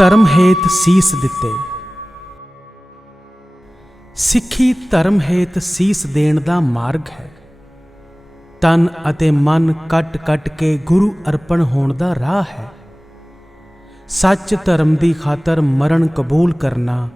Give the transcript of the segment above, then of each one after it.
ਧਰਮ ਹੇਤ ਸੀਸ ਦਿੱਤੇ। ਸਿੱਖੀ ਧਰਮ ਹੇਤ ਸੀਸ ਦੇਣ ਦਾ ਮਾਰਗ ਹੈ। ਤਨ ਅਤੇ ਮਨ ਕੱਟ-ਕੱਟ ਕੇ ਗੁਰੂ ਅਰਪਣ ਹੋਣ ਦਾ ਰਾਹ ਹੈ। ਸੱਚ ਧਰਮ ਦੀ ਖਾਤਰ ਮਰਨ ਕਬੂਲ ਕਰਨਾ,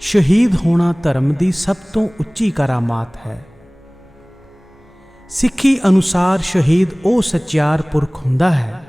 ਸ਼ਹੀਦ ਹੋਣਾ ਧਰਮ ਦੀ ਸਭ ਤੋਂ ਉੱਚੀ ਕਰਾਮਾਤ ਹੈ। ਸਿੱਖੀ ਅਨੁਸਾਰ ਸ਼ਹੀਦ ਉਹ ਸਚਿਆਰ ਪੁਰਖ ਹੁੰਦਾ ਹੈ,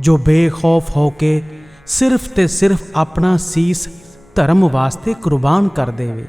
ਜੋ ਬੇਖੌਫ ਹੋ ਕੇ ਸਿਰਫ ਤੇ ਸਿਰਫ ਆਪਣਾ ਸੀਸ ਧਰਮ ਵਾਸਤੇ ਕੁਰਬਾਨ ਕਰ ਦੇਵੇ।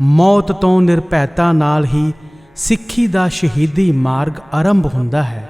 ਮੌਤ ਤੋਂ ਨਿਰਭੈਤਾ ਨਾਲ ਹੀ ਸਿੱਖੀ ਦਾ ਸ਼ਹੀਦੀ ਮਾਰਗ ਆਰੰਭ ਹੁੰਦਾ ਹੈ।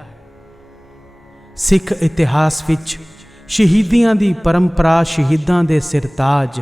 ਸਿੱਖ ਇਤਿਹਾਸ ਵਿੱਚ ਸ਼ਹੀਦੀਆਂ ਦੀ ਪਰੰਪਰਾ, ਸ਼ਹੀਦਾਂ ਦੇ ਸਿਰਤਾਜ,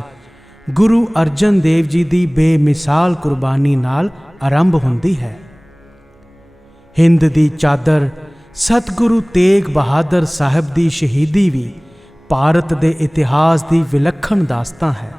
ਗੁਰੂ ਅਰਜਨ ਦੇਵ ਜੀ ਦੀ ਬੇਮਿਸਾਲ ਕੁਰਬਾਨੀ ਨਾਲ ਆਰੰਭ ਹੁੰਦੀ ਹੈ। ਹਿੰਦ ਦੀ ਚਾਦਰ ਸਤਿਗੁਰੂ ਤੇਗ ਬਹਾਦਰ ਸਾਹਿਬ ਦੀ ਸ਼ਹੀਦੀ ਵੀ ਭਾਰਤ ਦੇ ਇਤਿਹਾਸ ਦੀ ਵਿਲੱਖਣ ਦਾਸਤਾਂ ਹੈ।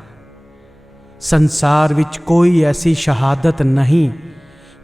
ਸੰਸਾਰ ਵਿੱਚ ਕੋਈ ਐਸੀ ਸ਼ਹਾਦਤ ਨਹੀਂ,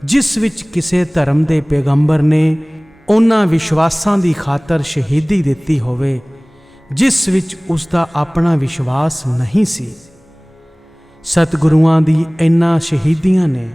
ਜਿਸ ਵਿੱਚ ਕਿਸੇ ਧਰਮ ਦੇ ਪੈਗੰਬਰ ਨੇ ਉਹਨਾਂ ਵਿਸ਼ਵਾਸਾਂ ਦੀ ਖਾਤਰ ਸ਼ਹੀਦੀ ਦਿੱਤੀ ਹੋਵੇ, ਜਿਸ ਵਿੱਚ ਉਸ ਦਾ ਆਪਣਾ ਵਿਸ਼ਵਾਸ ਨਹੀਂ ਸੀ। ਸਤਿਗੁਰੂਆਂ ਦੀ ਇਨ੍ਹਾਂ ਸ਼ਹੀਦੀਆਂ ਨੇ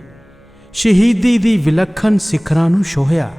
ਸ਼ਹੀਦੀ ਦੀ ਵਿਲੱਖਣ ਸਿਖਰਾਂ ਨੂੰ ਛੋਹਿਆ।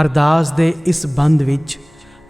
ਅਰਦਾਸ ਦੇ ਇਸ ਬੰਦ ਵਿੱਚ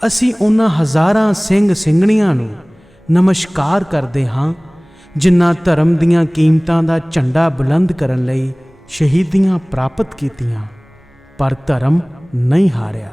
ਅਸੀਂ ਉਹਨਾਂ ਹਜ਼ਾਰਾਂ ਸਿੰਘ ਸਿੰਘਣੀਆਂ ਨੂੰ ਨਮਸਕਾਰ ਕਰਦੇ ਹਾਂ, ਜਿਨ੍ਹਾਂ ਧਰਮ ਦੀਆਂ ਕੀਮਤਾਂ ਦਾ ਝੰਡਾ ਬੁਲੰਦ ਕਰਨ ਲਈ ਸ਼ਹੀਦੀਆਂ ਪ੍ਰਾਪਤ ਕੀਤੀਆਂ, ਪਰ ਧਰਮ ਨਹੀਂ ਹਾਰਿਆ।